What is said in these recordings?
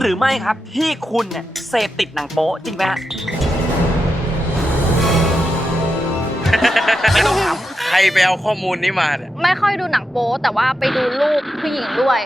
หรือไม่ครับที่คุณเนี่ยเสพติดหนังโป๊จริงไหมฮะไม่ต้องถามใครไปเอาข้อมูลนี้มาเนี่ย ไม่ค่อยดูหนังโป๊แต่ว่าไปดูรูปผู้หญิงด้วย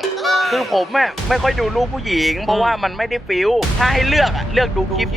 คือผมอะไม่ค่อยดูรูปผู้หญิง เพราะว่ามันไม่ได้ฟิลถ้าให้เลือกอะเลือกดูคลิป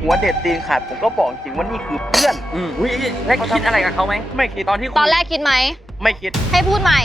หัวเด็ดตีนขาดผมก็บอกจริงว่านี่คือเพื่อน อืมอุ้ยแล้วคิดอะไรกับเขาไหมไม่คิดตอนที่คุยตอนแรกคิดไหม ไม่คิดให้พูดใหม่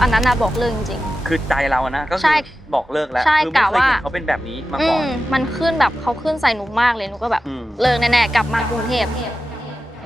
อันนั้นนะบอกเรื่องจริง คือใจเราอะนะก็ใช่คือบอกเลิกแล้วใช่คือไม่กะเคยว่า เห็นเขาเป็นแบบนี้มาอืก่อน มมันขึ้นแบบเขาขึ้นใส่หนูมากเลยหนูก็แบบ อืม เลิกแน่ๆกลับมากรุงเทพ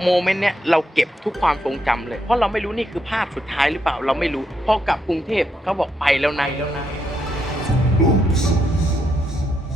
โมเมนต์เนี้ยเราเก็บทุกความทรงจำเลย เพราะเราไม่รู้นี่คือภาพสุดท้ายหรือเปล่าเราไม่รู้พอกลับกรุงเทพเขาบอกไปแล้วนายแล้วนาย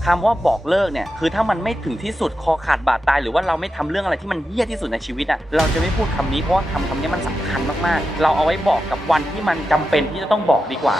คำว่าบอกเลิกเนี่ยคือถ้ามันไม่ถึงที่สุดคอขาดบาดตาย หรือว่าเราไม่ทำเรื่องอะไรที่มันเหี้ยที่สุดในชีวิตอะเราจะไม่พูดคำนี้เพราะว่าคำคำนี้มันสำคัญมากๆ เราเอาไว้บอกกับวันที่มันจำเป็นที่จะต้องบอกดีกว่า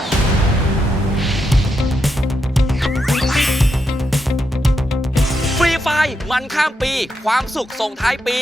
ฟรีไฟล์มันข้ามปี ความสุขส่งท้ายปี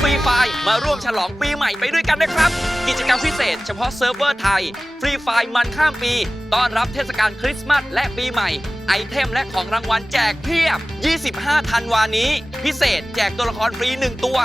ฟรีไฟมาร่วมฉลองปีใหม่ไปด้วยกันนะครับ กิจกรรมพิเศษเฉพาะเซิร์ฟเวอร์ไทย ฟรีไฟมันข้ามปี ต้อนรับเทศกาลคริสต์มาสและปีใหม่ ไอเทมและของรางวัลแจกเพียบ 25 ธันวานี้ พิเศษแจกตัวละครฟรี 1 ตัว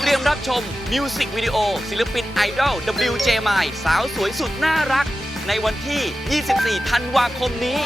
เตรียมรับชมมิวสิกวิดีโอศิลปินไอดอล WJ m i สาวสวยสุดน่ารัก ในวันที่ 24 ธันวาคมนี้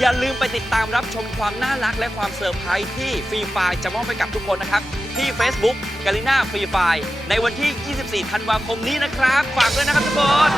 อย่าลืมไปติดตามรับชมความน่ารักและความเซอร์ไพรส์ที่ฟรีไฟจะมอบให้กับทุกคนนะครับ ที่ Facebook กาลิน่าฟรีไฟล์ในวันที่ 24 ธันวาคมนี้นะครับ ฝากด้วยนะครับทุกคน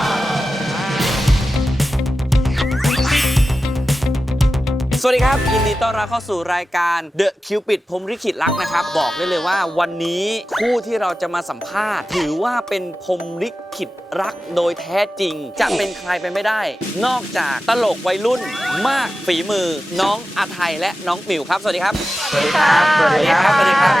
สวัสดีครับ ยินดีต้อนรับเข้าสู่รายการ The Cupid พรหมลิขิตรักนะครับ บอกได้เลยว่าวันนี้คู่ที่เราจะมาสัมภาษณ์ ถือว่าเป็นพรหมลิขิตรักโดยแท้จริง จะเป็นใครไปไม่ได้ นอกจากตลกวัยรุ่นมากฝีมือน้องอาไทยและน้องหมิวครับ สวัสดีครับ สวัสดีครับ สวัสดีครับสวัสดีครับ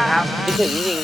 ถึงจริง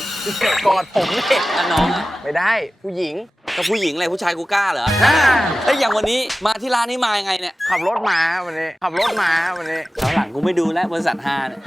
กอดผมเนี่ยๆอะน้องอะไม่ได้ผู้หญิง ก็ผู้หญิงอะไรผู้ชายกูกล้าเหรออ่าเอ้ยอย่างวันนี้มาที่ร้านนี้มายังไงเนี่ยขับรถมาวันนี้ ขับรถมาวันนี้ คราวหลังกูไม่ดูแล้วบริษัทฮาเนี่ย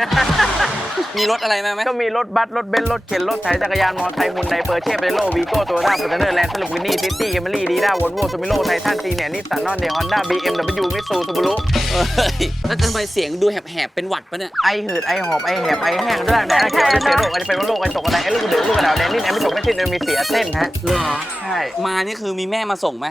มีรถอะไรมาไหมก็มีรถบัส รถเบนซ์รถเข็น รถไถจักรยานมอเตอร์ไซค์ฮุนไดเปอร์เช่เปโลวีโก้โตโยต้าฟอร์จูเนอร์แลนด์สลับกินี่ซิตี้แคมรี่ดีด้าวอลโว่ซูมิโลไททันซีเนียนิสสันนอนเดฮอนด้าบีเอ็มดับเบิลยูมิตซูซูบารุเฮ้ยแล้วทำไมเสียงดูแหบๆเป็นหวัดปะเนี่ย ไอหืดไอหอบไอแหบไอแห้งด้วยแดนเขียวไอเสียโรคอาจจะเป็นว่าโรคไอตกอะไรไอลูกเดือดลูกกระดาวแดนนี่แอนไม่จบไม่สิ้นเลยมีเสียเส้นฮะเหรอใช่มานี่คือมีแม่มาส่งไหม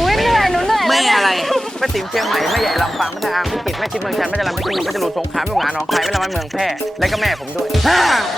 อุ้ยเหนื่อยหนูเหนื่อยแม่อะไร แม่ติ๋มเชียงใหม่แม่ใหญ่ลำปางแม่ทางพิจิตรแม่ชิดเมืองชันแม่จรัญแม่จูนแม่จรูนสงขลาแม่หงาหนองคายแม่ละมันเมืองแพร่และก็แม่ผมด้วย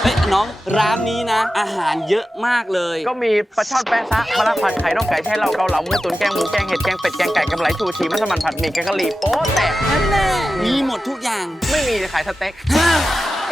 เฮ้ยน้องร้านนี้นะ อาหารเยอะมากเลย ก็มีปลาช่อนแปะซะมะระผัดไข่น่องไก่แช่เหล้าเกาเหลาหมูตุ๋นแกงหมูแกงเห็ดแกงเป็ดแกงไก่กำไหลชูชีมัสมั่นผัดหมี่แกงกะหรี่โป๊ะแตกนั่นแน่มีหมดทุกอย่างไม่มีขายสเต็ก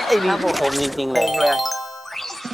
ไอ้นี่ผมจริงๆโกเลยงเลย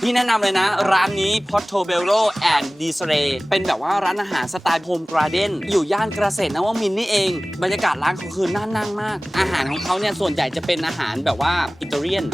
พี่แนะนำเลยนะ ร้านนี้ Portobello and d i s r e เป็นแบบว่าร้านอาหารสไตล์โฮมกราเดนอยู่ย่านเกษตรนวมินทร์นี่เอง บรรยากาศร้านเขาคือน่านั่งมาก อาหารของเขาเนี่ยส่วนใหญ่จะเป็นอาหารแบบว่าอิตาเลียน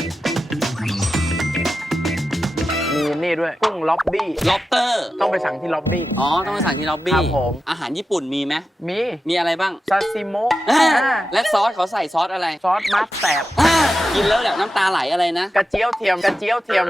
มีนี่ด้วยกุ้งล็อบบี้ ล็อบเตอร์ ต้องไปสั่งที่ล็อบบี้ อ๋อ ต้องไปสั่งที่ล็อบคบี้รับผม อาหารญี่ปุ่นมีไหม มี มีอะไรบ้าง ซาซิโมะอ่าอ่าและซอสเขาใส่ซอสอะไรซอสมัสแตบอ่ากินแล้วแบบน้ำตาไหลอะไรนะกระเจียวเทียมกระเจียวเทียม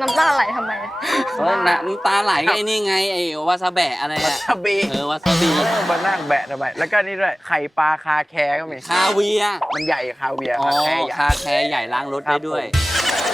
น้ำตาไหลทำไม เออน้ำตาไหลก็ไอ้นี่ไงไอ้วาซาแบะอะไรวาอะซาบิเออวาซาบิมานั่งแบะทำไมแล้วก็นี่ด้วยไข่ปลาคาแคร์ก็มีคาเวียร์มันใหญ่คาเวียร์อ๋อคาแคร์ใหญ่ คาแคร์ใหญ่ล้างรถครัได้บด้วยผม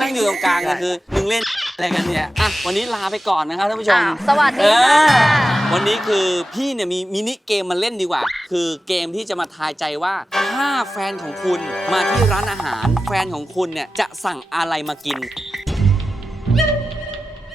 นั่งอยู่ตรงกลางก็คือมึงเล่นอะไรกันเนี่ยอะวันนี้ลาไปก่อนนะครับท่านผู้ชมอ้าวสวัสเอดีค่ะอวันนี้คือพี่เนี่ยมีมินิเกมมาเล่นดีกว่า คือเกมที่จะมาทายใจว่า ถ้าแฟนของคุณมาที่ร้านอาหาร แฟนของคุณเนี่ยจะสั่งอะไรมากิน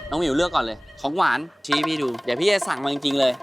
น้องหมิวเลือกก่อนเลย ของหวานชี้พี่ดู เดี๋ยวพี่จะสั่งมาจริง ๆ เลย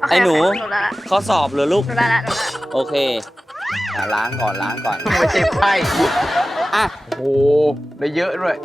โเคไอ้หนูหนูได้ละข้อสอบเหรอลูก หนูได้ละหนูได้ละโอเค อะล้างก่อนล้างก่อนไม่ใช่ไพ่อะโอ้โหได้เยอะด้วย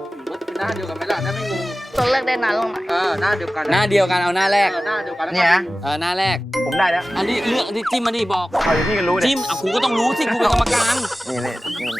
หน้าเดียวกันไหมล่ะถ้าไม่งงตัวเลือกได้นานลงหน่อยเออหน้าเดียวกันหน้าเดียวกันเอาหน้าแรกหน้าเดียวกันเนี่ยนะเออหน้าแรก ผมได้แล้วอันนี้เลือกอันนี้จิ้มมาดิบอกเอาอย่างที่กันรู้เนี่ยจิ้มอะกูก็ต้องรู้สิกูเป็นกรรมการนี่นี่นี่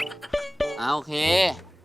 อ่าโอเค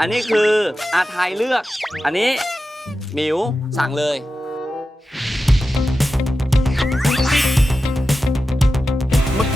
อันนี้คืออาไทยเลือก อันนี้หมิวสั่งเลย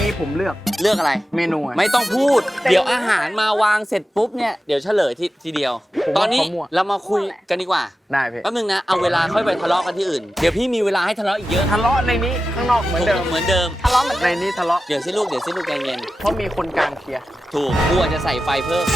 เมื่อกี้ผมเลือกเลือกอะไร เมนูอะ ไม่ต้องพูด เดี๋ยวอาหารมาวางเสร็จปุ๊บเนี่ยเดี๋ยวเฉลยทีทีเดียว ผมว่าตอนนี้เขามั่ว เรามาคุยกันดีกว่าได้พี่แป๊บนึงนะเอาเวลาค่อยไปทะเลาะกันที่อื่น เดี๋ยวพี่มีเวลาให้ทะเลาะอีกเยอะทะเลาะในนี้ข้างนอกเหมือนเดิม เหมือนเดิม ทะเลาะเหมือนในกันนี้ทะเลาะ เดี๋ยวสิลูกเดี๋ยวสิลูกใจเย็น เพราะมีคนกลางเคลียร์ ถูกกูอาจจะใส่ไฟเพิ่ม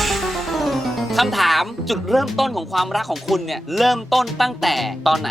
คำถามจุดเริ่มต้นของความรักของคุณเนี่ย เริ่มต้นตั้งแต่ตอนไหน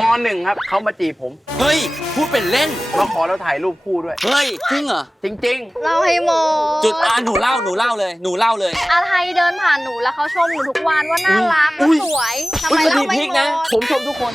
มหนึ่งครับเขามาจีบผมเฮ้ย พูดเป็นเล่น มาขอแล้วถ่ายรูปคู่ด้วย เฮ้ย จริงเหรอ จริงเล่าให้โมจุดอ่าหนูเล่าหนูเล่าเลย หนูเล่าเลย อาไทยเดินผ่านหนูแล้วเขาชมหนูทุกวันว่าน่ารักอุ๊ว่ายสวยทำไมอุ๊ยเล่าคดีไม่พลิกหมนะดๆ ผมชมทุกคน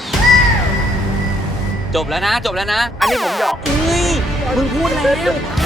จบแล้วนะ จบแล้วนะอันนี้ผมหยอก เฮ้ยมึงพูดแล้ว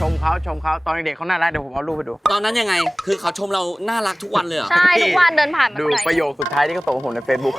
ชมเขาชมเขาตอนเด็กๆเขาน่ารักเดี๋ยวผมเอารูปไปดู ตอนนั้นยังไง คือเขาชมเราน่ารักทุกวันเลยเหรอ ใช่ทุกวันเดินผ่านมาดูไหนประโยคสุดท้ายที่เขาส่งมาผมใน Facebook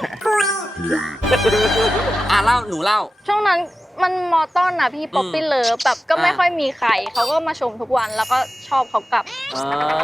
อะเล่าหนูเล่า ช่วงนั้นมันมอต้นอะพี่ป๊อปปี้เลิฟแบบก็ไม่อ่าค่อยมีใครเขาก็มาชมทุกวันแล้วก็ช อบเขากลับ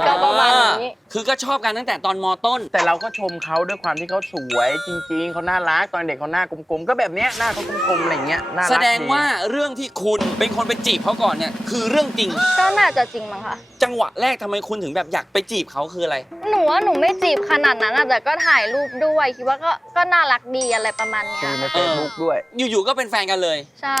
ก็ประมาณนี้ คือก็ชอบกันตั้งแต่ตอนมต้น แต่เราก็ชมเขาด้วยความที่เขาสวยจริง ๆ เขาน่ารักตอนเด็กเขาหน้ากลมๆ ก็แบบเนี้ยหน้าเขากลมๆอะไรเงี้ยน่ารักแสดงว่าเรื่องที่คุณเป็นคนไปจีบเขาก่อนเนี่ยคือเรื่องจริง ก็น่าจะจริงมั้งคะ จังหวะแรกทำไมคุณถึงแบบอยากไปจีบเขาคืออะไร หนูว่าหนูไม่จีบขนาดนั้นอะแต่ก็ถ่ายรูปด้วยคิดว่าก็ก็น่ารักดีอะไรประมาณเนี้ยคือใน Facebook ด้วย อยู่ๆก็เป็นแฟนกันเลย ใช่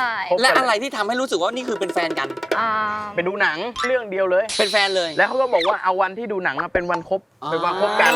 คบและอะไรที่ทำให้รู้สึกว่านี่คือเป็นแฟนกัน อ่า ไปดูหนังเรื่องเดียวเลยเป็นแฟนเลย แล้วเขาก็บอกว่าเอาวันที่ดูหนังอะเป็นวันครบอ๋อ เป็นวันครบกัน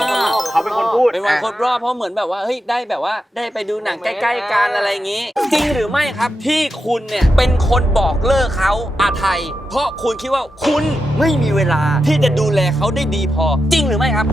เขาเป็นคนพูดเป็นวันอะครบรอบเพราะเหมือนแบบว่าเฮ้ยได้แบบว่าได้ไปดูหนังใกล้ๆกันอะไรอย่างงี้ จริงหรือไม่ครับที่คุณเนี่ยเป็นคนบอกเลิกเขาอาไทย เพราะคุณคิดว่าคุณไม่มีเวลาที่จะดูแลเขาได้ดีพอ จริงหรือไม่ครับ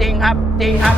จริงครับ จริงครับ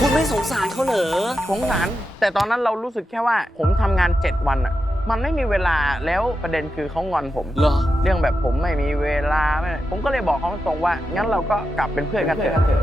คุณไม่สงสารเขาเหรอ สงสารแต่ตอนนั้นเรารู้สึกแค่ว่าผมทำงาน 7 วันอะ มันไม่มีเวลาแล้วประเด็นคือเขางอนผม เหรอ เรื่องแบบผมไม่มีเวลาไม่ผมก็เลยบอกเขาตรงๆว่า งั้นเราก็กลับเป็นเพื่อนกันเถอะ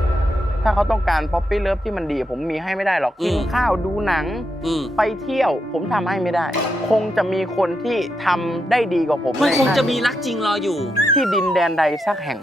ถ้าเขาต้องการป๊อปปี้เลิฟที่มันดีผมมีให้ไม่ได้หรอกอืมกินข้าวดูหนัง อืมไปเที่ยวผมทำให้ไม่ได้ คงจะมีคนที่ทำได้ดีกว่าผมมันคงจะในมีรักจริงรออยู่ ที่ดินแดนใดสักแห่ง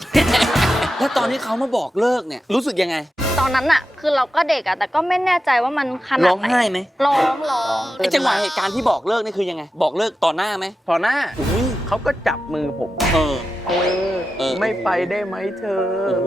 แล้วตอนที่เขามาบอกเลิกเนี่ย รู้สึกยังไงต อนนั้นอะคือเราก็เด็กอะแต่ก็ไม่แน่ใจว่ามันขนาดร้องไหนไห้ไหมร้องร้องไอ้จังหวะเหตุการณ์ที่บอกเลิกนี่คือยังไง บอกเลิกต่อหน้าไหมต่อหน้าอุ้ยเขาก็จับมือผมเออ เออเออ ไม่ไปได้ไหมเธอ โอ้โห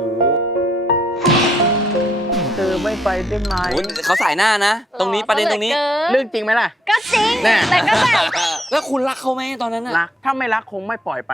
เธอไม่ไปได้ไหมโอ้ยเขาสายหน้านะ ตรงนี้ประเด็นตรงนี้หอเรื่องจริงไหมล่ะ ก็จริงแน่ แต่ก็แบบแล้วคุณรักเขาไหมตอนนั้นน่ะรัก ถ้าไม่รักคงไม่ปล่อยไป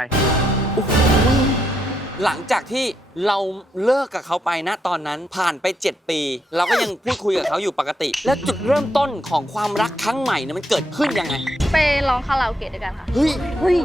หลังจากที่เราเลิกกับเขาไปนะตอนนั้นผ่านไป 7 ปี เราก็ยังพูดคุยกับเขาอยู่ปกติ แล้วจุดเริ่มต้นของความรักครั้งใหม่เนี่ยมันเกิดขึ้นยังไงไปร้องคาราโอเกะด้วยกันค่ะ เฮ้ยเฮ้ย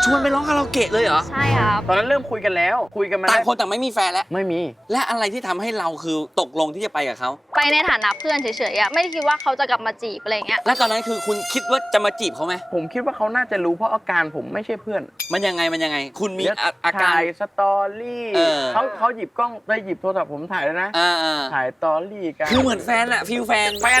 ชวนไปร้องคาราโอเกะเลยเหรอใช่ครับ ตอนนั้นเริ่มคุยกันแล้ว คุยกันมาต่างได้คนต่างไม่มีแฟนแล้ว ไม่มี และอะไรที่ทำให้เราคือตกลงที่จะไปกับเขาไปในฐานะเพื่อนเฉยๆอะไม่ได้คิดว่าเขาจะกลับมาจีบอะไรอย่างเงี้ย และตอนนั้นคือคุณคิดว่าจะมาจีบเขาไหมผมคิดว่าเขาน่าจะรู้เพราะอาการผมไม่ใช่เพื่อนมันยังไงมันยังไง คุณมีเดี๋ยวอาอาการถ่ายสตอรี่ เออเขาเขาหยิบกล้องได้หยิบโทรศัพท์ผมถ่ายแล้วนะ อ่าอ่าถ่ายสตอรี่กันคือเหมือนแฟนแหละฟิลแฟน แฟน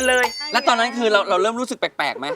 เลย แล้วตอนนั้นคือเราเราเริ่มรู้สึกแปลกๆไหม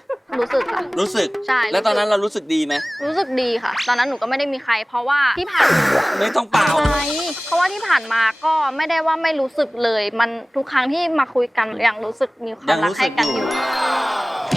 รู้สึกค่ะ รู้สึก ใช่แล้วตอนนั้นเรารู้สึกดีไหมรู้สึกดีค่ะ ตอนนั้นหนูก็ไม่ได้มีใคร เพราะว่าที่ผ่านมาไม่ต้องเปล่าใช่เพราะว่าที่ผ่านมาก็ไม่ได้ว่าไม่รู้สึกเลย มันทุกครั้งที่มาคุยกันยังรู้สึกมีความรักให้กันอยู่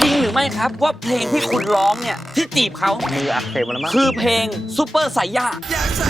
จริงหรือไม่ครับว่าเพลงที่คุณร้องเนี่ยที่จีบเขามืออักเสบหมดแล้วมั้งคือเพลงซูเปอร์ไซย่านี่ส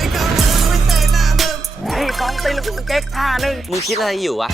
องตีแล้วกูเก๊กท่าหนึงมึงคิดอะไรอยู่อะ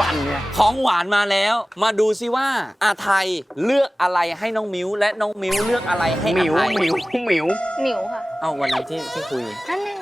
ปั่นเนี่ยของหวานมาแล้ว มาดูซิว่าอาไทยเลือกอะไรให้น้องมิ้ว และน้องมิ้วเลือกอะไรให้หมิวอาไทยหมิวหมิวหมิวค่ะเอ้าวันนั้นที่ที่คุย นั่นเอง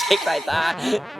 เช็คสายตา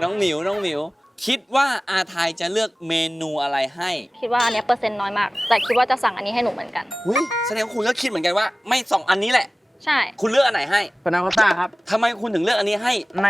น้องหมิวน้องหมิว คิดว่าอาไทยจะเลือกเมนูอะไรให้คิดว่าอันเนี้ยเปอร์เซ็นต์น้อยมาก แต่คิดว่าจะสั่งอันนี้ให้หนูเหมือนกัน หุ้ยแสดงว่าคุณก็คิดเหมือนกันว่า ไม่สองอันนี้แหละ ใช่ คุณเลือกอันไหนให้พนาคอต้าครับ ทำไมคุณถึงเลือกอันนี้ให้ ใน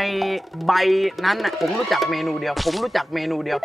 ใบนั้นน่ะผมรู้จักเมนูเดียว ผมรู้จักเมนูเดียว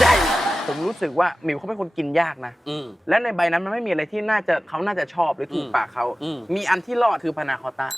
ใช่ผมรู้สึกว่าหมิวเขาเป็นคนกินยากนะ อืม และในใบนั้นมันไม่มีอะไรที่น่าจะเขาน่าจะชอบหรือถูกอืมปากเขา อืม มีอันที่รอดคือพานาคอตต้า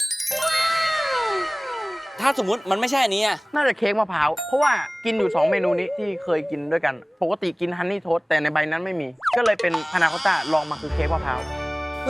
ถ้าสมมุติมันไม่ใช่อันนี้อะน่าจะเค้กมะพร้าว เพราะว่ากินอยู่ 2 เมนูนี้ที่เคยกินด้วยกัน ปกติกินฮันนี่โทสต์แต่ในใบนั้นไม่มี ก็เลยเป็นพานาคอตต้าลองมาคือเค้กมะพร้าว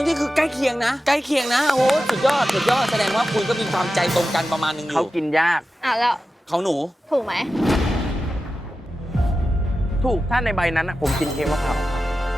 นี่คือใกล้เคียงนะ ใกล้เคียงนะ โอ้โหสุดยอดสุดยอดแสดงว่าคุณก็มีความใจตรงกันประมาณหนึงอเขายู่กินยาก อะแล้วของหนู ถูกไหมถูกถ้าในใบนั้นน่ะผมกินเค้กมะพร้าว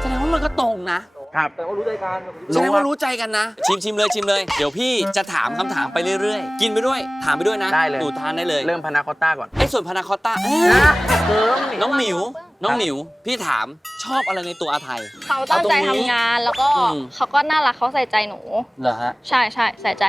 แสดงว่ามันก็ตรงนะ ครับ แต่ว่ารู้ใจกันแสดงว่ารู้ใจกันนะ ชิมชิมเลยชิมเลย เดี๋ยวพี่จะถามคำถามไปเรื่อยๆ กินไปด้วย ถามไปด้วยนะได้เลย หนูทานได้เลยเริ่มพานาคอตต้าก่อนไอ้ส่วนพานาคอตต้าเอ้ยนะเติมนี่น้องหมิว น้องหมิว พี่ถามชอบอะไรในตัวอาไทย เขาตั้งใจทำงานแล้วก็อืม เขาก็น่ารักเขาใส่ใจหนู เหรอฮะ ใช่ใช่ใส่ใจ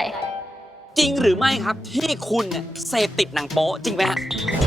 จริงหรือไม่ครับที่คุณเนี่ยเสพติดหนังโป๊จริงไหมฮะไ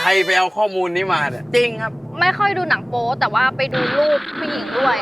ใครไปเอาข้อมูลนี้มาเนี่ยจริงครับ ไม่ค่อยดูหนังโป๊แต่ว่าไปดูรูปผู้หญิงด้วย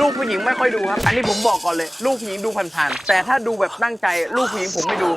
ลูกผู้หญิงไม่ค่อยดูครับ อันนี้ผมบอกก่อนเลย ลูกผู้หญิงดูผ่านๆแต่ถ้าดูแบบตั้งใจ ลูกผู้หญิงผมไม่ดู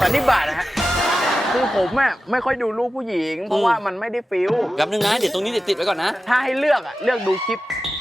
สันนิบาตนะฮะคือผมอะไม่ค่อยดูลูกผู้หญิง เพราะว่ามันไม่ได้ฟิลแป๊บนึงนะ เดี๋ยวตรงนี้เดี๋ยวติดไว้ก่อนนะถ้าให้เลือกอะเลือกดูคลิป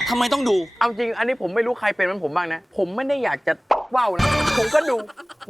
ทำไมต้องดู เอาจริง อันนี้ผมไม่รู้ใครเป็นเหมันผมบ้างนะ ผมไม่ได้อยากจะ ว่าวนะผมก็ดู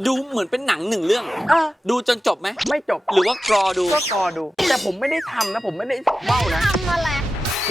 ดูเหมือนเป็นหนังหนึ่งเรื่องเออดูจนจบไหม ไม่จบหรือว่ากรอดู ก็กอดู แต่ผมไม่ได้ทำนะ ผมไม่ได้ว่าวนะ ทำอะไร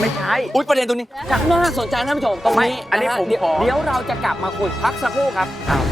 ไม่ใช่ อุ้ยประเด็นตรงนี้ชักน่าสนใจท่านผู้ชมตรงนี้ไม่อันนี้ะฮะผมเดี๋ยวขอ เดี๋ยวเราจะกลับมาคุยพักสักครู่ครับ อ้าว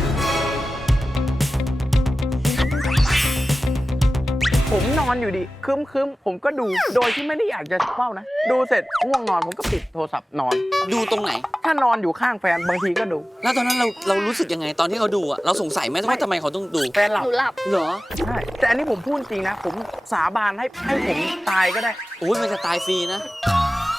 ผมนอนอยู่ดีคึมคึมๆผมก็ดูโดยที่ไม่ได้อยากจะเฝ้านะ ดูเสร็จง่วงนอนผมก็ปิดโทรศัพท์นอน ดูตรงไหน ถ้านอนอยู่ข้างแฟนบางทีก็ดู แล้วตอนนั้นเราเรารู้สึกยังไงตอนที่เขาดูอะเราสงสัยไหมว่าทำไมเขาต้องดูแฟนหลับหนูหลับ เหรอใช่แต่อันนี้ผมพูดจริงนะ ผมสาบานให้ให้ผมตายก็ได้ โอ้ยมันจะตายฟรีนะ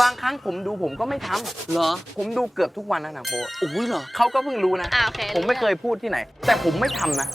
บางครั้งผมดูผมก็ไม่ทำเหรอผมดูเกือบทุกวันนะหนังโป๊โอ้ยเหรอเขาก็เพิ่งรู้นะ อ่าโอเค ผมไม่เคยพูดที่ไหน แต่ผมไม่ทำนะ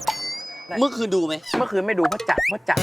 เมื่อคืนดูไหม เมื่อคืนไม่ดูเพราะจัดเพราะจัด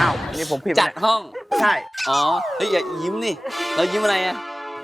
อ้าวอันนี่ผมผิดไปจัดเนี่ยห้อง ใช่ อ๋อ เฮ้ย อย่ายิ้มนี่เรายิ้มอะไรอะ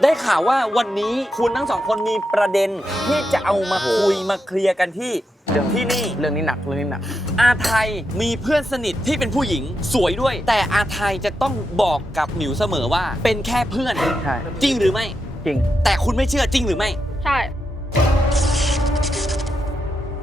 ได้ข่าวว่าวันนี้คุณทั้งสองคนมีประเด็น ที่จะเอามาคุยมาเคลียร์กันที่เรื่อง ที่นี่ เรื่องนี้หนักเรื่องนี้หนัก อาไทยมีเพื่อนสนิทที่เป็นผู้หญิงสวยด้วย แต่อาไทยจะต้องบอกกับหมิวเสมอว่า เป็นแค่เพื่อน ใช่ จริงหรือไม่ จริง แต่คุณไม่เชื่อจริงหรือไม่ ใช่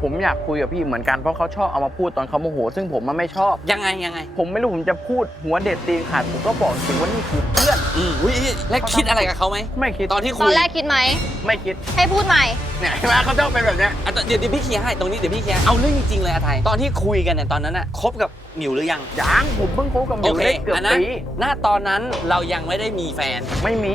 ผมอยากคุยกับพี่เหมือนกันเพราะเขาชอบเอามาพูดตอนเขาโมโห ซึ่งผมมันไม่ชอบ ยังไงยังไง ผมไม่รู้ผมจะพูดหัวเด็ดตีนขาดผมก็บอกถึงว่านี่คือเพื่อน อืมอุ้ยแล้วคิดอะไรกับเขาไหมไม่คิดตอนที่ตคุอนยแรกคิดไหม ไม่คิดให้พูดใหม่ เนี่ยเห็นไหมเขาชอบเป็นแบบเนี้ย อะเดี๋ยวเดี๋ยวพี่เคลียร์ให้ตรงนี้เดี๋ยวพี่เคลียร์เอาเรื่องจริงๆเลยอาไทยตอนที่คุยกันเนี่ยตอนนั้นอะคบกับหมิวหรือยังยังผมเพิ่งคบกับหมิโอวเคได้เกือบอันนั้นปีณตอนนั้นเรายังไม่ได้มีแฟน ไม่มี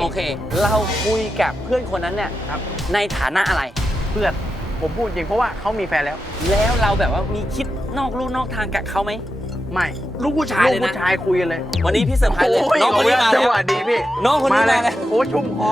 โอเค เราคุยกับเพื่อนคนนั้นเนี่ยครับ ในฐานะอะไร เพื่อน ผมพูดจริงเพราะว่าเขามีแฟนแล้ว แล้วเราแบบว่ามีคิดนอกลู่นอกทางกับเขาไหม ไม่ลูกผู้ชายลูกเลยผู้นะชายคุยกันเลยวันนี้พี่เซอร์ไพรส์เลยโอ้ยน้องคนนี้มาจัแล้งว หวะดีพี่น้องคนนี้มาแล้ว โอ้ยชุ่มคอ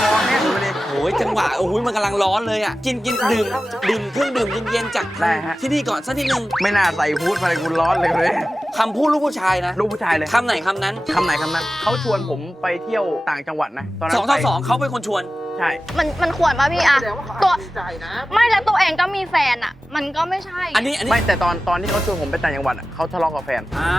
คอแห้งเลย โอ้ยจังหวะโอ้ยมันกำลังร้อนเลยอะกินกินดื่มดื่มเครื่องดื่มเย็นๆจากได้ฮะ ที่นี่ก่อนสักทีหนึ่งไม่น่าใส่พูดมาเลยคุณร้อนเลยเลยคำพูดลูกผู้ชายนะลูกผู้ชายเลยคำไหนคำนั้นคำไหนคำนั้นเขาชวนผมไปเที่ยวต่างจังหวัดนะตอนนั้สนองต่อไปสองเขาเป็นคนชวน ใช่ มันมันควรป่ะพี่อะแสดงว่าเขาตัวดีใจนะ ไม่แล้วตัวเองก็มีแฟนอะมันก็ไม่ใช่ อันนี้อันนี้ไม่แต่ตอนตอนที่เขาชวนผมไปต่างจังหวัดอะเขาทะเลาะกับแฟน อ่า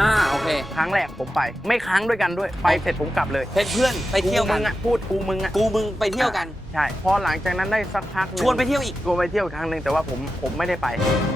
โอเคครั้งแรกผมไป ไม่ครั้งด้วยกันด้วย ไปเสร็จผมกลับเลยเป็นเพื่อนไปเที่ยวกูกัมึนงอะพูดกูมึงอะกูมึงไปเที่ยวกัน ใช่ พอหลังจากนั้นได้สักพักหงชวนไปเที่ยวอีก ชวนไปเที่ยวอีกครั้งหนึ่งแต่ว่าผมผมไม่ได้ไป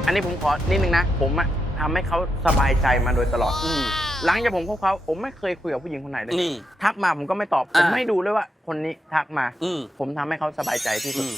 อันนี้ผมขอนิดนึงนะ ผมอะทำให้เขาสบายใจมาโดยตลอด อืม หลังจากผมคบเขาผมไม่เคยคุยกับผู้หญิงคนไหนเลยนี่ทักมาผมก็ไม่ตอบผมอ่า ไม่ดูเลยว่าคนนี้ทักมา อืมผมทำให้เขาสบายใจที่สุอืดม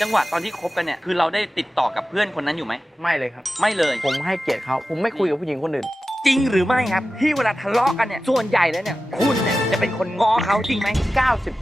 จังหวะตอนที่คบกันเนี่ยคือเราได้ติดต่อกับเพื่อนคนนั้นอยู่ไหมไม่เลยครับ ไม่เลย ผมให้เกียรติเขาผมไม่คุยกับผู้หญิงคนอื่น จริงหรือไม่ครับ ที่เวลาทะเลาะกันเนี่ยส่วนใหญ่แล้วเนี่ยคุณเนี่ยจะเป็นคนง้อเขาจริงไหม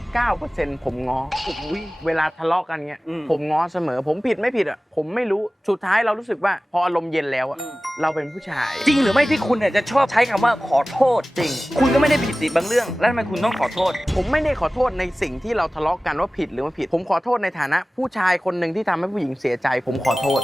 99%ผมง้ออุ้ยเวลาทะเลาะกันเงี้ย อืมผมง้อเสมอ ผมผิดไม่ผิดอะ ผมไม่รู้ สุดท้ายเรารู้สึกว่า พออารมณ์เย็นแล้วอะเราเป็นผู้ชาย จริงหรือไม่ที่คุณเนี่ยจะชอบใช้คำว่าขอโทษจริง คุณก็ไม่ได้ผิดสิบางเรื่อง แล้วทำไมคุณต้องขอโทษ ผมไม่ได้ขอโทษในสิ่งที่เราทะเลาะกันว่าผิดหรือไม่ผิด ผมขอโทษในฐานะ ผู้ชายคนหนึ่งที่ทำให้ผู้หญิงเสียใจ ผมขอโทษ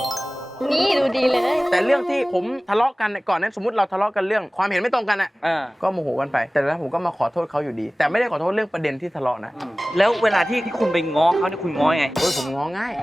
นี่ดูดีเลย แต่เรื่องที่ผมทะเลาะกันเนี่ยก่อนนั้นสมมติเราทะเลาะกันเรื่องความเห็นไม่ตรงกันอะอ่า ก็โมโหกันไป แต่แล้วผมก็มาขอโทษเขาอยู่ดี แต่ไม่ได้ขอโทษเรื่องประเด็นที่ทะเลาะนะแล้วเวลาที่ที่คุณไปง้อเขาเนี่ยคุณง้อยังไง โอ้ยผมง้อง่าย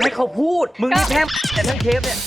ให้เขาพูด มึงนี่แพ้แต่ทั้งเทปเนี่ย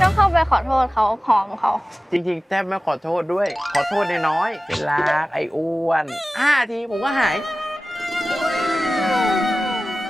ก็เข้าไปขอโทษเขาหอมเขา จริงๆแทบไม่ขอโทษด้วย ขอโทษน้อยๆเป็นลากไอ้อ้วนห้าทีผมก็หาย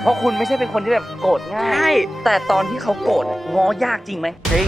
เพราะคุณไม่ใช่เป็นคนที่แบบโกรธง่าใช่ยแต่ตอนที่เขาโกรธอะง้อยากจริงไหมจริง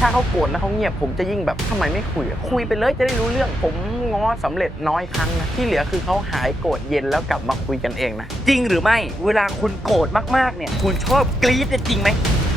ถ้าเขาโกรธแล้วเขาเงียบผมจะยิ่งแบบทำไมไม่คุยอะคุยไปเลยจะได้รู้เรื่อง ผมง้อสำเร็จน้อยครั้งนะที่เหลือคือเขาหายโกรธเย็นแล้วกลับมาคุยกันเองนะ จริงหรือไม่ เวลาคุณโกรธมากๆเนี่ย คุณชอบกรี๊ดเนี่ยจริงไหม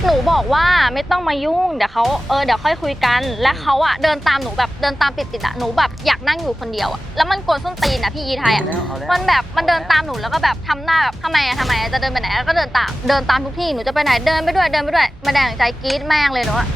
หนูบอกว่าไม่ต้องมายุ่งเดี๋ยวเขาเออเดี๋ยวค่อยคุยกัน และเขาอะเดินตามหนูแบบเดินตามติดติดๆอะหนูแบบอยากนั่งอยู่คนเดียวอะแล้วมันกวนส้นตีนอะพี่อีไทยอะเอาแล้ว มันแบบมันเดินตามหนูแล้วก็แบบทำหน้าแบบทำไมอะทำไมอะจะเดินไปไหนแล้วก็เดินตามเดินตามทุกที่หนูจะไปไหนเดินไปด้วยเดินไปด้วยมาแดงใจกรี๊ดแม่งเลยหนูอะ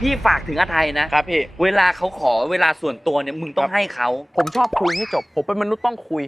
พี่ฝากถึงอาไทยนะ ครับพี่ เวลาเขาขอเวลาส่วนตัวเนี่ยมึงต้อครังบให้เขา ผมชอบคุยให้จบ ผมเป็นมนุษย์ต้องคุย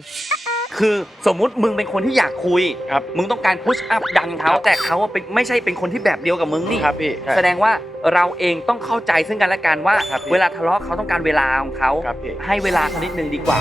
คือสมมุติมึงเป็นคนที่อยากคุย ครับมึงต้องการพุชอัพดันเขาครับแต่เขาอะเป็นไม่ใช่เป็นคนที่แบบเดียวกับมึงนี่ครับพี่ใช่แสดงว่าเราเองต้องเข้าใจซึ่งกันและกันว่า ครับพี่ เวลาทะเลาะเขาต้องการเวลาของเขา ครับพี่ ให้เวลาเขานิดนึงดีกว่า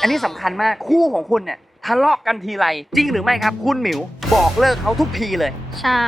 อันนี้สำคัญมากคู่ของคุณเนี่ยทะเลาะกันทีไรจริงหรือไม่ครับ คุณหมิวบอกเลิกเขาทุกทีเลยใช่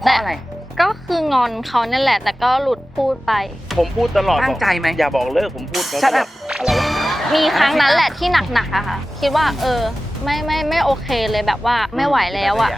เพแต่ราะอะไรก็คืองอนเขานั่นแหละ แต่ก็หลุดพูดไป ผมพูดตลอดตั้งใจไหมอย่าบอกเลิกผมพูดตลอด Shut up อะไรวะ มีครั้งนั้นแหละที่หนักๆอะค่ะ คิดว่าเออไม่ไม่ไม่โอเคเลยแบบว่าไม่ไหวแล้วอะ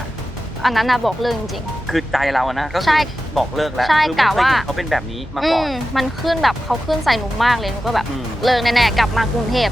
อันนั้นนะบอกเลิกจริง คือใจเราอะนะก็ใช่คือบอกเลิกแล้วใช่คือไม่กะเคยว่าเห็นเขาเป็นแบบนี้มาอืก่อนมมันขึ้นแบบเขาขึ้นใส่หนูมากเลยหนูก็แบบอืมเลิกแน่ๆกลับมากรุงเทพ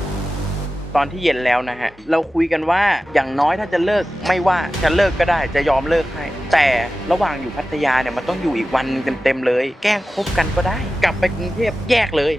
ตอนที่เย็นแล้วนะฮะ เราคุยกันว่าอย่างน้อยถ้าจะเลิกไม่ว่าจะเลิกก็ได้จะยอมเลิกให้ แต่ระหว่างอยู่พัทยาเนี่ยมันต้องอยู่อีกวันหนึงเต็มๆเลย แกล้งคบกันก็ได้ กลับไปกรุงเทพแยกเลย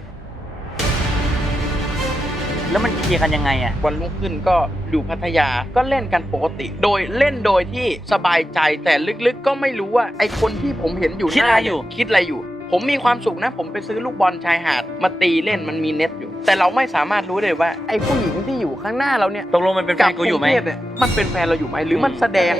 แล้วมันเคลียร์กันยังไงอะวันรุ่งขึ้นก็อยู่พัทยาก็เล่นกันปกติ โดยเล่นโดยที่สบายใจแต่ลึกๆ ก็ไม่รู้ว่าไอคนที่ผมเห็นอยู่คิดอะไรหน้าเนี่อยู่ คิดอะไรอยู่ ผมมีความสุขนะ ผมไปซื้อลูกบอลชายหาดมาตีเล่นมันมีเน็ตอยู่ แต่เราไม่สามารถรู้เลยว่า ไอผู้หญิงที่อยู่ข้างหน้าเราเนี่ยตกลงมันเป็นแฟนกูอยู่ไหมบรุงเทพเนี่ยมันเป็นแฟนเราอยู่ไหมหรือมันอืมแสดง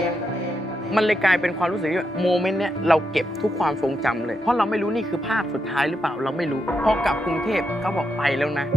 มันเลยกลายเป็นความรู้สึกที่ว่าโมเมนต์เนี้ยเราเก็บทุกความทรงจำเลย เพราะเราไม่รู้นี่คือภาพสุดท้ายหรือเปล่าเราไม่รู้พอกลับกรุงเทพเขาบอกไปแล้วนะ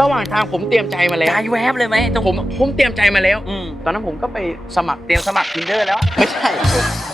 ระหว่างทางผมเตรียมใจมาแล้ว ใจแวบเลยไหมตรงผมผมเตรียมใจมาแล้ว อืมตอนนั้นผมก็ไปสมัครเตรียมสมัคร tinder แล้ว ไม่ใช่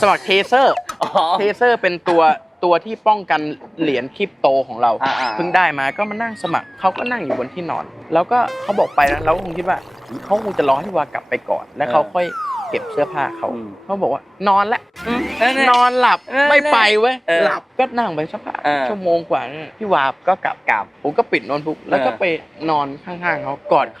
สมัครเทเซอร์ อ๋อ เทเซอร์เป็นตัวตัวที่ป้องกันเหรียญคริปโตของเราอ่าๆ เพิ่งได้มาก็มานั่งสมัครเขาก็นั่งอยู่บนที่นอน แล้วก็เขาบอกไปแล้วเราก็คงคิดว่าเขาคงจะรอให้พี่วากลับไปก่อน แล้วเขาค่อย เก็บเสื้อผ้าเขาอืมเขาบอกว่านอนละอืมเออเนี่ยนอนหลับเออไม่ไปเว้ยเออหลับก็นั่งไปสักพักเออ ชั่วโมงกว่าเนี่ยพี่วาก็กลับกลับ ผมก็ปิดโน้ตบุ๊กแล้วก็เออไปนอนข้างๆเขากอดเ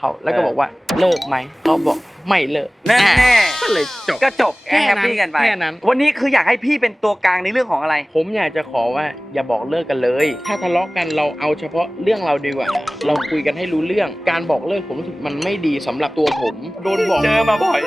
ขาแล้วก็เออบอกว่า เลิกไหมเขาบอกไม่เลิกแน่แน่ก็เลยจบ ก็จบแค่แฮนั้นปปี้กันไปแค่นั้น วันนี้คืออยากให้พี่เป็นตัวกลางในเรื่องของอะไร ผมอยากจะขอว่าอย่าบอกเลิกกันเลย ถ้าทะเลาะกันเราเอาเฉพาะเรื่องเราดีกว่า เราคุยกันให้รู้เรื่อง การบอกเลิกผมรู้สึกมันไม่ดีสำหรับตัวผม โดนบอกเจอมาบ่อย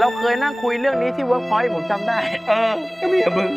เราเคยนั่งคุยเรื่องนี้ที่เวิร์กพอยต์ผมจำได้ เออ ก็มีกับมึง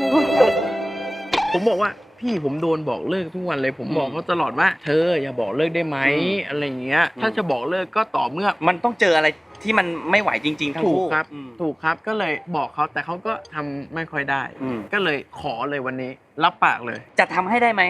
ผมบอกว่า พี่ผมโดนบอกเลิกทุกวันเลย ผมบอกอืมเขาตลอดว่า เธออย่าบอกเลิกได้ไหมอืมอะไรอย่างเงี้ยอืมถ้าจะบอกเลิกก็ต่อเมื่อ มันต้องเจออะไรที่มันไม่ไหวจริง ๆ ทั้งถูกคู่ครับอืม ถูกครับก็เลยบอกเขาแต่เขาก็ทำไม่ค่อยได้ อืม ก็เลยขอเลยวันนี้ รับปากเลย จะทำให้ได้ไหม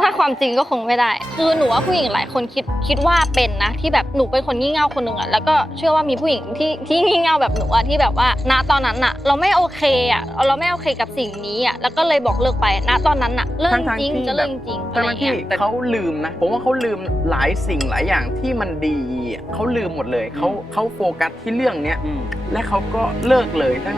ถ้าความจริงก็คงไม่ได้ คือหนูว่าผู้หญิงหลายคนคิดคิดว่าเป็นนะที่แบบหนูเป็นคนงี่เง่าคนหนึ่งอะแล้วก็เชื่อว่ามีผู้หญิงที่ที่งี่เง่าแบบหนูอะที่แบบว่า ณตอนนั้นอะเราไม่โอเคอะเราไม่โอเคกับสิ่งนี้อะแล้วก็เลยบอกเลิกไป ณตอนนั้นอะเลิกทั้งๆจริงที่จะเลิกจริงอะทั้ไรงที่เงี้ยเขาลืมนะ ผมว่าเขาลืมหลายสิ่งหลายอย่างที่มันดีอะเขาลืมหมดเลยเขาเขาโฟกัสที่เรื่องเนี้ยอืมและเขาก็เลิกเลยทั้ง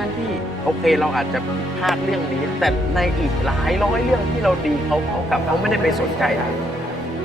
นั้นที่โอเคเราอาจจะผิดพลาดเรื่องนี้ แต่ในอีกหลายร้อยเรื่องที่เราดีเขาเขากลับเขาไม่ได้ไปสนใจ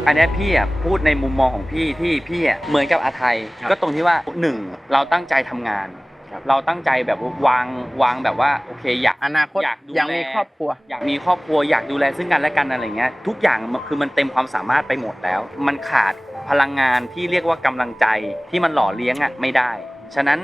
อันเนี้ยพี่อะพูดในมุมมองของพี่ที่พี่อะเหมือนกับอาไทยครับก็ตรงที่ว่าหนึ่งเราตั้งใจทำงานครับ เราตั้งใจแบบว่าวางวางแบบว่าโอเคอยากอนาคตอยากดูยังแลมีครอบครัว อยากมีครอบครัวอยากดูแลซึ่งกันและกันอะไรเงี้ยทุกอย่างมันคือมันเต็มความสามารถไปหมดแล้ว มันขาดพลังงานที่เรียกว่ากำลังใจที่มันหล่อเลี้ยงอะไม่ได้ ฉะนั้น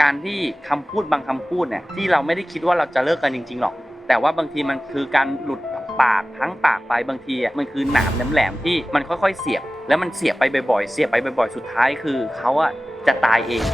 การที่คำพูดบางคำพูดเนี่ยที่เราไม่ได้คิดว่าเราจะเลิกกันจริง ๆหรอก แต่ว่าบางทีมันคือการหลุดปากทั้งปากไปบางทีอะมันคือหนามแหลมๆที่มันค่อยๆเสียบ แล้วมันเสียบไปบ่อยๆเสียบไปบ่อยๆสุดท้ายคือเขาอะจะตายเอง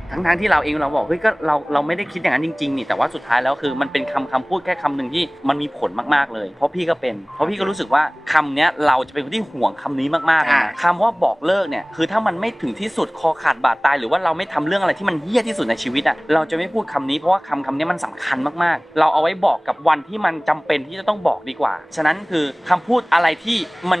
ทั้งๆที่เราเองเราบอกเฮ้ยก็เราเราไม่ได้คิดอย่างนั้นจริงๆนี่แต่ว่าสุดท้ายแล้วคือมันเป็นคำคำพูดแค่คำหนึ่งที่มันมีผลมากๆเลย เพราะพี่ก็เป็น เพราะพี่ก็รู้สึกว่าคำเนี้ยเราจะเป็นคนที่ห่วงคำนี้มากๆเลยนะอ่าคำว่าบอกเลิกเนี่ยคือถ้ามันไม่ถึงที่สุดคอขาดบาดตายหรือว่าเราไม่ทำเรื่องอะไรที่มันเหี้ยที่สุดในชีวิตอะเราจะไม่พูดคำนี้เพราะว่าคำคำนี้มันสำคัญมากๆ เราเอาไว้บอกกับวันที่มันจำเป็นที่จะต้องบอกดีกว่า ฉะนั้นคือคำพูดอะไรที่มัน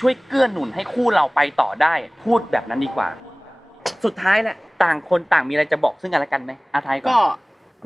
ช่วยเกื้อหนุนให้คู่เราไปต่อได้ พูดแบบนั้นดีกว่า สุดท้ายแหละต่างคนต่างมีอะไรจะบอกซึ่งกันและกันไหมอาไทยก่อนก็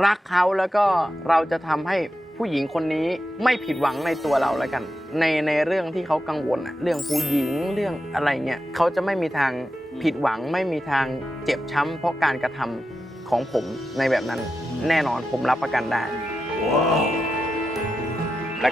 รักเขาแล้วก็เราจะทำให้ผู้หญิงคนนี้ไม่ผิดหวังในตัวเราแล้วกัน ในในเรื่องที่เขากังวลอะเรื่องผู้หญิงเรื่องอะไรเงี้ยเขาจะไม่มีทางอืมผิดหวัง ไม่มีทางเจ็บช้ำเพราะการกระทำของผมในแบบนั้น แน่นอนผมรับประกันได้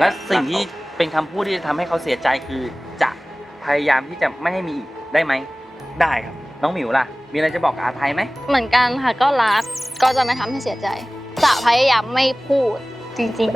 และสิ่งที่เป็นคำพูดที่จะทำให้เขาเสียใจคือจะพยายามที่จะไม่ให้มีอีกได้ไหม ได้ครับ น้องหมิวล่ะ มีอะไรจะบอกกับอาไทยไหม เหมือนกันค่ะก็รักก็จะไม่ทำให้เสียใจ จะพยายามไม่พูดจริง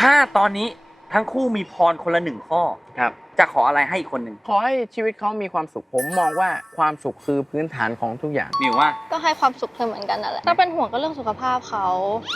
ถ้าตอนนี้ทั้งคู่มีพรคนละหนึ่งข้อ ครับ จะขออะไรให้อีกคนหนึ่งขอให้ชีวิตเขามีความสุขผมมองว่าความสุขคือพื้นฐานของทุกอย่าง หมิวว่าๆ ก็ให้ความสุขเธอเหมือนกันนั่นแหละถ้าเป็นห่วงก็เรื่องสุขภาพเขา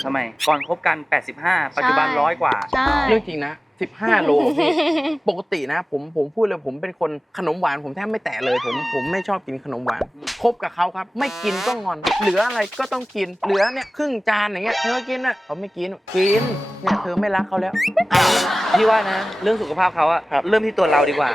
ทำไม ก่อนคบกัน 85 ปัจจุบันใช่ ร้อยกว่า ใช่ เรื่องจริงนะ 15 โลพี่ ปกตินะผมผมพูดเลยผมเป็นคนขนมหวาน ผมแทบไม่แตะเลยผมผมไม่ชอบกินขนมหวานคบกับเขาครับ ไม่กินก็งอน เหลืออะไรก็ต้องกิน เหลือเนี่ยครึ่งจานอย่างเงี้ยเธอกินอะเขาไม่กินกินเนี่ยเธอไม่รักเขาแล้ว พี่ว่านะ เรื่องสุขภาพเขาอะครับเริ่มที่ตัวเราดีกว่า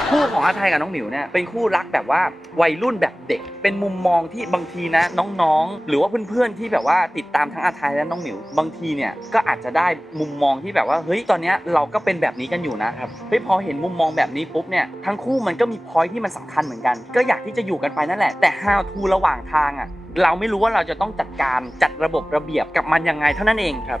คู่ของอาไทยกับน้องหมิวเนี่ยเป็นคู่รักแบบว่าวัยรุ่นแบบเด็ก เป็นมุมมองที่บางทีนะน้องๆ หรือว่าเพื่อนๆที่แบบว่าติดตามทั้งอาไทยและน้องหมิว บางทีเนี่ยก็อาจจะได้มุมมองที่แบบว่าเฮ้ยตอนเนี้ยเราก็เป็นแบบนี้กันอยู่นะครับเฮ้ยพอเห็นมุมมองแบบนี้ปุ๊บเนี่ยทั้งคู่มันก็มีพอยที่มันสำคัญเหมือนกัน ก็อยากที่จะอยู่กันไปนั่นแหละแต่ how to ระหว่างทางอะ เราไม่รู้ว่าเราจะต้องจัดการจัดระบบระเบียบกับมันยังไงเท่านั้นเองครับ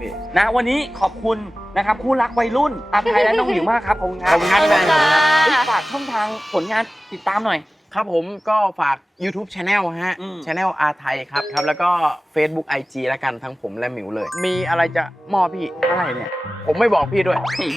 พี่นะวันนี้ขอบคุณนะครับคู่รักวัยรุ่นอาไทยและน้องหมิวมากครับขอบคุณครับขอบคุณครับขอบคุณค่ะเฮ้ยฝากช่องทางผลงานติดตามหน่อย ครับผมก็ฝาก YouTube Channel ฮะ อืม Channel อาไทยครับครับ แล้วก็ Facebook IG แล้วกันทั้งผมและหมิวเลย มีอะไรจะมอบพี่อะไรเนี่ย ผมไม่บอกพี่ด้วยเฮ้ย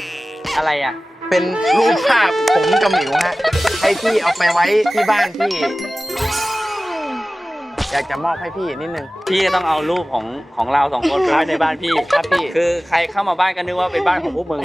อะไรอะ เป็นรูปภาพผมกับหมิวฮะให้พี่เอาไปไว้ที่บ้านพี่ อยากจะมอบให้พี่นิดนึง พี่ก็ต้องเอารูปของของเราสองคนไปไว้ในบ้านพี่ครับพี่ คือใครเข้ามาบ้านก็นึกว่าเป็นบ้านของพวกมึง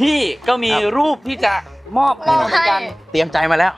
พี่ก็มีครับรูปที่จะมอบให้เหมือนกัน เตรียมใจมาแล้ว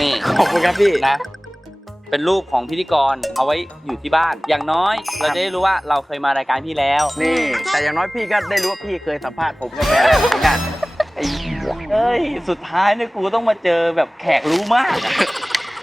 นี่ขอบคุณครับพี่ นะ เป็นรูปของพิธีกรเอาไว้อยู่ที่บ้าน อย่างน้อยเราจะได้รู้ว่าเราเคยมารายการพี่แล้ว นี่ แต่อย่างน้อยพี่ก็ได้รู้ว่าพี่เคยสัมภาษณ์ผมกับแฟนแล้วเหมือนกัน ไอ้เอ้ย สุดท้ายเนี่ยกูต้องมาเจอแบบแขกรู้มาก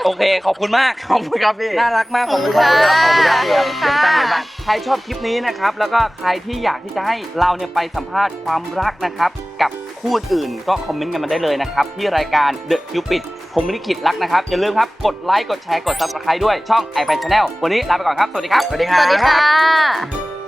โอเค ขอบคุณมากขอบคุณครับพี่น่ารักมากขอบคุณขอบมากคุณเลยค่ะขอบคุณครับเดี๋ยวตั้งในบ้านใครชอบคลิปนี้นะครับ แล้วก็ใครที่อยากที่จะให้เราเนี่ยไปสัมภาษณ์ความรักนะครับ กับคู่อื่นก็คอมเมนต์กันมาได้เลยนะครับ ที่รายการ The Cupid ผมลิขิตรักนะครับ อย่าลืมครับกดไลค์กดแชร์กด subscribe ด้วยช่อง i p a n Channel วันนี้ลาไปก่อนครับ สวัสดีครับ สวัสดีครัสบวัสดีค่ะ